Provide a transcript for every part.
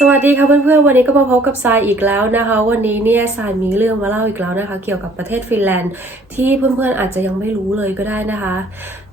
สวัสดีค่ะเพื่อนๆ วันนี้ก็มาพบกับทรายอีกแล้วนะคะ วันนี้เนี่ยทรายมีเรื่องมาเล่าอีกแล้วนะคะ เกี่ยวกับประเทศฟินแลนด์ที่เพื่อนๆอาจจะยังไม่รู้เลยก็ได้นะคะ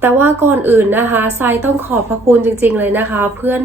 แต่ว่าก่อนอื่นนะคะทรายต้องขอบพระคุณจริง ๆ เลยนะคะ เพื่อน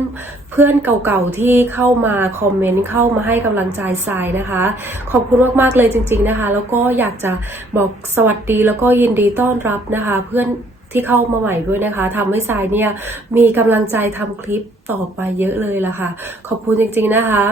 เพื่อนเก่าๆที่เข้ามาคอมเมนต์เข้ามาให้กำลังใจทรายนะคะ ขอบคุณมากๆเลยจริง ๆนะคะ แล้วก็อยากจะบอกสวัสดีแล้วก็ยินดีต้อนรับนะคะ เพื่อน ที่เข้ามาใหม่ด้วยนะคะทำให้ทรายเนี่ยมีกำลังใจทำคลิปต่อไปเยอะเลยล่ะค่ะ ขอบคุณจริงๆนะคะ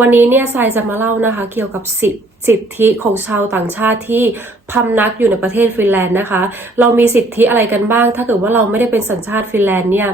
วันนี้เนี่ยทรายจะมาเล่านะคะ เกี่ยวกับสิทธิสิทธิของชาวต่างชาติที่พำนักอยู่ในประเทศฟินแลนด์นะคะ เรามีสิทธิอะไรกันบ้าง ถ้าเกิดว่าเราไม่ได้เป็นสัญชาติฟินแลนด์เนี่ย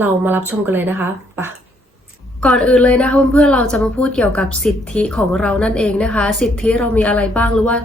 เรามารับชมกันเลยนะคะไป ก่อนอื่นเลยนะคะเพื่อนๆเราจะมาพูดเกี่ยวกับสิทธิของเรานั่นเองนะคะ สิทธิเรามีอะไรบ้างหรือว่า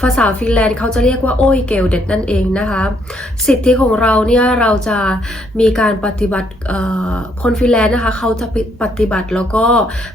ภาษาฟินแลนด์เขาจะเรียกว่าโอ้ยเกลเด็ดนั่นเองนะคะ สิทธิของเราเนี่ยเราจะมีการปฏิบัติคนฟินแลนด์นะคะเขาจะปฏิบัติแล้วก็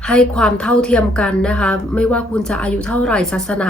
ให้ความเท่าเทียมกันนะคะ ไม่ว่าคุณจะอายุเท่าไหร่ศาสนา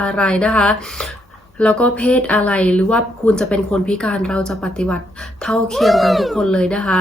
อะไรนะคะ แล้วก็เพศอะไรหรือว่าคุณจะเป็นคนพิการเราจะปฏิบัติเท่าเทียมกันทุกคนเลยนะคะ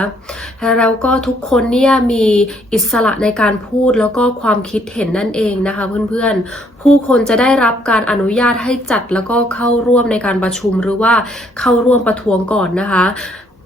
แล้วก็ทุกคนเนี่ยมีอิสระในการพูดแล้วก็ความคิดเห็นนั่นเองนะคะ เพื่อนๆ ผู้คนจะได้รับการอนุญาตให้จัดแล้วก็เข้าร่วมในการประชุมหรือว่าเข้าร่วมประท้วงก่อนนะคะ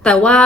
แต่ว่า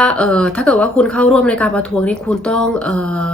ถ้าเกิดว่าคุณเข้าร่วมในการประท้วงนี่คุณต้องออ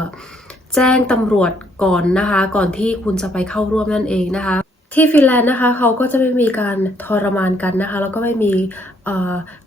แจ้งตำรวจก่อนนะคะ ก่อนที่คุณจะไปเข้าร่วมนั่นเองนะคะ ที่ฟินแลนด์นะคะเขาก็จะไม่มีการทรมานกันนะคะแล้วก็ไม่มี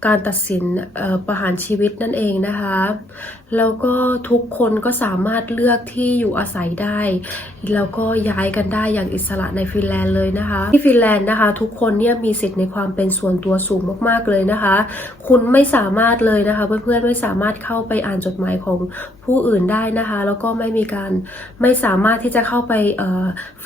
การตัดสินประหารชีวิตนั่นเองนะคะ แล้วก็ทุกคนก็สามารถเลือกที่อยู่อาศัยได้ แล้วก็ย้ายกันได้อย่างอิสระในฟินแลนด์เลยนะคะ ที่ฟินแลนด์นะคะ ทุกคนเนี่ยมีสิทธิ์ในความเป็นส่วนตัวสูงมากๆเลยนะคะ คุณไม่สามารถเลยนะคะ เพื่อนๆไม่สามารถเข้าไปอ่านจดหมายของผู้อื่นได้นะคะ แล้วก็ไม่มีการไม่สามารถที่จะเข้าไป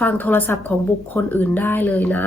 ฟังโทรศัพท์ของบุคคลอื่นได้เลยนะ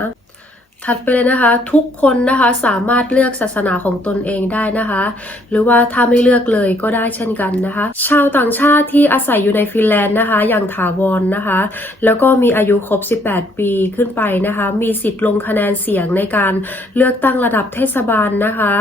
ถัดไปเลยนะคะ ทุกคนนะคะสามารถเลือกศาสนาของตนเองได้นะคะ หรือว่าถ้าไม่เลือกเลยก็ได้เช่นกันนะคะ ชาวต่างชาติที่อาศัยอยู่ในฟินแลนด์นะคะ อย่างถาวรนะคะ แล้วก็มีอายุครบ 18 ปีขึ้นไปนะคะ มีสิทธิ์ลงคะแนนเสียงในการเลือกตั้งระดับเทศบาลนะคะ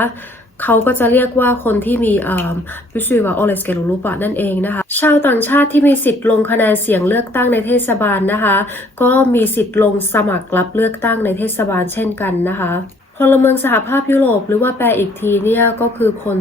เขาก็จะเรียกว่าคนที่มีอ่อพิสุวาโอเลสเกลูลูปะนั่นเองนะคะ ชาวต่างชาติที่มีสิทธิ์ลงคะแนนเสียงเลือกตั้งในเทศบาลนะคะ ก็มีสิทธิ์ลงสมัครรับเลือกตั้งในเทศบาลเช่นกันนะคะพลเมืองสหภาพยุโรปหรือว่าแปลอีกทีเนี่ยก็คือคน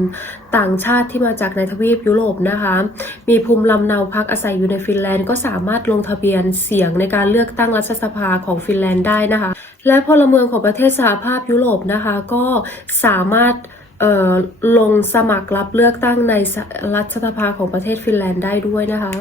ต่างชาติที่มาจากในทวีปยุโรปนะคะ มีภูมิลำเนาพักอาศัยอยู่ในฟินแลนด์ก็สามารถลงทะเบียนเสียงในการเลือกตั้งรัฐสภาของฟินแลนด์ได้นะคะ และพลเมืองของประเทศสหภาพยุโรปนะคะก็สามารถ ลงสมัครรับเลือกตั้งในรัฐสภาของประเทศฟินแลนด์ได้ด้วยนะคะ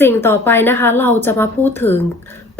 สิ่งต่อไปนะคะเราจะมาพูดถึง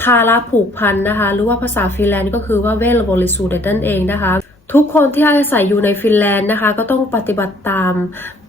ภาระผูกพันนะคะ หรือว่าภาษาฟินแลนด์ก็คือว่าเวลบริสูดนั่นเองนะคะ ทุกคนที่อาศัยอยู่ในฟินแลนด์นะคะ ก็ต้องปฏิบัติตาม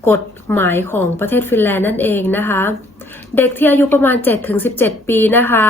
กฎหมายของประเทศฟินแลนด์นั่นเองนะคะ เด็กที่อายุประมาณ 7-17 ปีนะคะ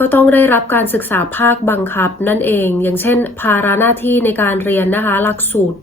ก็ต้องได้รับการศึกษาภาคบังคับนั่นเอง อย่างเช่น ภาระหน้าที่ในการเรียนนะคะหลักสูตร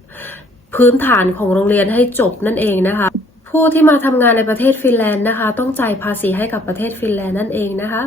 พื้นฐานของโรงเรียนให้จบนั่นเองนะคะ ผู้ที่มาทำงานในประเทศฟินแลนด์นะคะ ต้องจ่ายภาษีให้กับประเทศฟินแลนด์นั่นเองนะคะ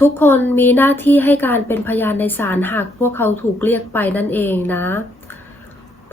ทุกคนมีหน้าที่ให้การเป็นพยานในศาลหากพวกเขาถูกเรียกไปนั่นเองนะ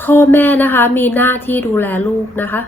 พ่อแม่นะคะมีหน้าที่ดูแลลูกนะคะ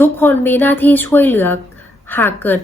ทุกคนมีหน้าที่ช่วยเหลือหากเกิด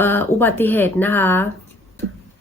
อออุบัติเหตุนะคะ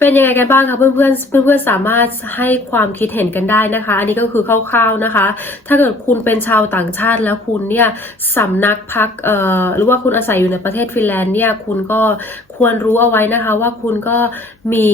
เป็นยังไงกันบ้างคะเพื่อนเพื่อนเพื่อนๆสามารถให้ความคิดเห็นกันได้นะคะ อันนี้ก็คือคร่าวๆนะคะ ถ้าเกิดคุณเป็นชาวต่างชาติแล้วคุณเนี่ยสำนักพักเอ่อหรือว่าคุณอาศัยอยู่ในประเทศฟินแลนด์เนี่ยคุณก็ควรรู้เอาไว้นะคะว่าคุณก็มี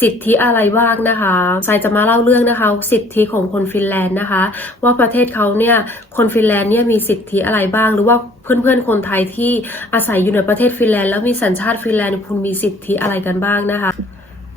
สิทธิอะไรบ้างนะคะสายจะมาเล่าเรื่องนะคะ สิทธิของคนฟินแลนด์นะคะ ว่าประเทศเขาเนี่ยคนฟินแลนด์เนี่ยมีสิทธิอะไรบ้าง หรือว่าเพื่อนๆคนไทยที่อาศัยอยู่ในประเทศฟินแลนด์แล้วมีสัญชาติฟินแลนด์คุณมีสิทธิอะไรกันบ้างนะคะ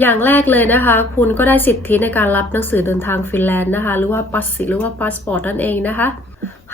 อย่างแรกเลยนะคะ คุณก็ได้สิทธิในการรับหนังสือเดินทางฟินแลนด์นะคะ หรือว่าปัสสิหรือว่าพาสปอร์ตนั่นเองนะคะ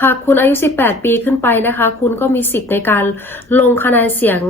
หากคุณอายุ 18 ปีขึ้นไปนะคะ คุณก็มีสิทธิ์ในการลงคะแนนเสียง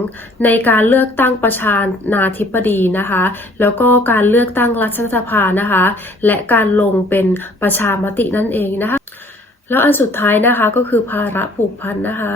ในการเลือกตั้งประธานาธิบดีนะคะ แล้วก็การเลือกตั้งรัฐสภานะคะ และการลงเป็นประชามตินั่นเองนะคะ แล้วอันสุดท้ายนะคะก็คือภาระผูกพันนะคะ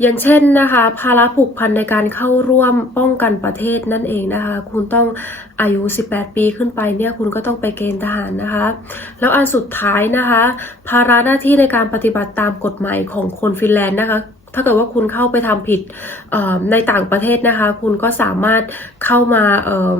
อย่างเช่นนะคะ ภาระผูกพันในการเข้าร่วมป้องกันประเทศนั่นเองนะคะ คุณต้องอายุ 18 ปีขึ้นไปเนี่ยคุณก็ต้องไปเกณฑ์ทหารนะคะ แล้วอันสุดท้ายนะคะ ภาระหน้าที่ในการปฏิบัติตามกฎหมายของคนฟินแลนด์นะคะถ้าเกิดว่าคุณเข้าไปทำผิดในต่างประเทศนะคะ คุณก็สามารถเข้ามาเออ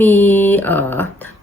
มีเอ่อ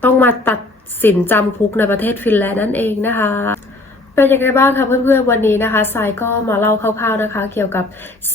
ต้องมาตัดสินจำคุกในประเทศฟินแลนด์นั่นเองนะคะ เป็นยังไงบ้างคะเพื่อนๆวันนี้นะคะทรายก็มาเล่าคร่าวๆนะคะ เกี่ยวกับ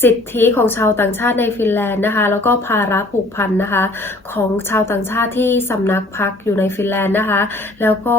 สิทธิของชาวต่างชาติในฟินแลนด์นะคะ แล้วก็ภาระผูกพันนะคะ ของชาวต่างชาติที่สำนักพักอยู่ในฟินแลนด์นะคะ แล้วก็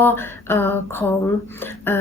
อของอ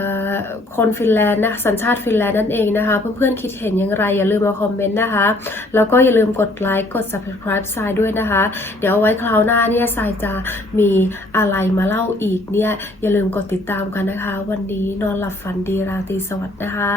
คนฟินแลนด์นะสัญชาติฟินแลนด์นั่นเองนะคะ เพื่อนๆคิดเห็นอย่างไรอย่าลืมมาคอมเมนต์นะคะ แล้วก็อย่าลืมกดไลค์กด subscribe ทรายด้วยนะคะ เดี๋ยวเอาไว้คราวหน้าเนี่ยทรายจะมีอะไรมาเล่าอีกเนี่ยอย่าลืมกดติดตามกันนะคะ วันนี้นอนหลับฝันดีราตรีสวัสดิ์นะคะ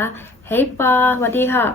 เฮ้ยปอสวัสดีค่ะ